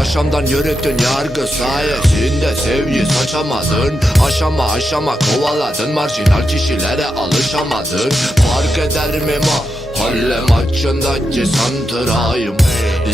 Yaşamdan yürüttün yargı sayesinde Sevgi saçamadın. Aşama aşama kovaladın Marjinal kişilere alışamadın. Fark eder mi ma Halle maçındaki santırayım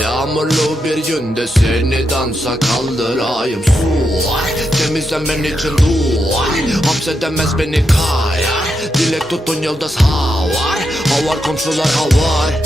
Yağmurlu bir günde seni dansa kaldırayım. Su var temizlenmen için duvar Hapsedemez beni kaya. Dilek tutun yıldız havar Havar komşular havar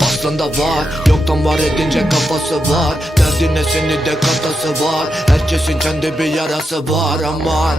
Aslında var Yoktan var edince kafası var Derdine seni de katası var. Herkesin kendi bir yarası var. Aman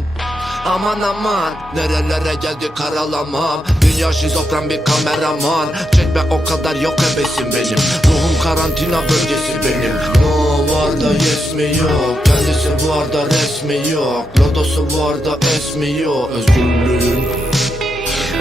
Aman aman. Nerelere geldi karalamam. Dünya şizofren bir kameraman. Çekmek o kadar yok hevesim benim. Ruhum karantina bölgesi benim. No var da yes mi yok? Kendisi var da resmi yok? Lodosu var da esmiyor Özgürlüğüm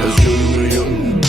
Özgür müyüm?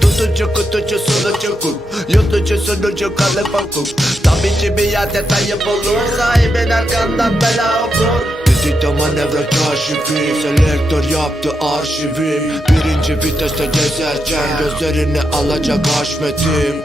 Tutucu kutucu sunucu kuk Yutucu sunucu kalıp hukuk Tabii ki bir yerde kayıp olur Sahibin arkandan bela okur. Tetikte manevra kaşifi Selektör yaptı arşivim. Birinci viteste gezerken Gözlerini alacak haşmetim.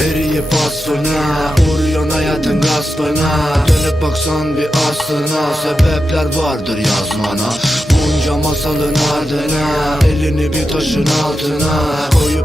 Eriyip aslına Uğruyorsun hayatın gaspına. Dönüp baksan bir aslına Sebepler vardır yazmana. Bunca masalın ardına Elini bir taşın altına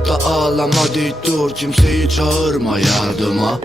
da ağlama dik dur Kimseyi çağırma yardıma.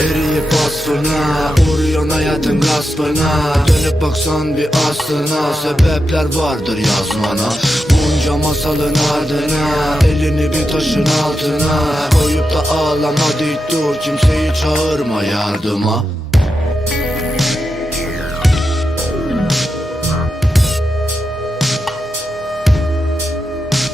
Eriyip aslına Uğruyorsun hayatın gaspına Dönüp baksan bir aslına Sebepler vardır yazmana. Bunca masalın ardına Elini bir taşın altına. Koyup da ağlama dik dur Kimseyi çağırma yardıma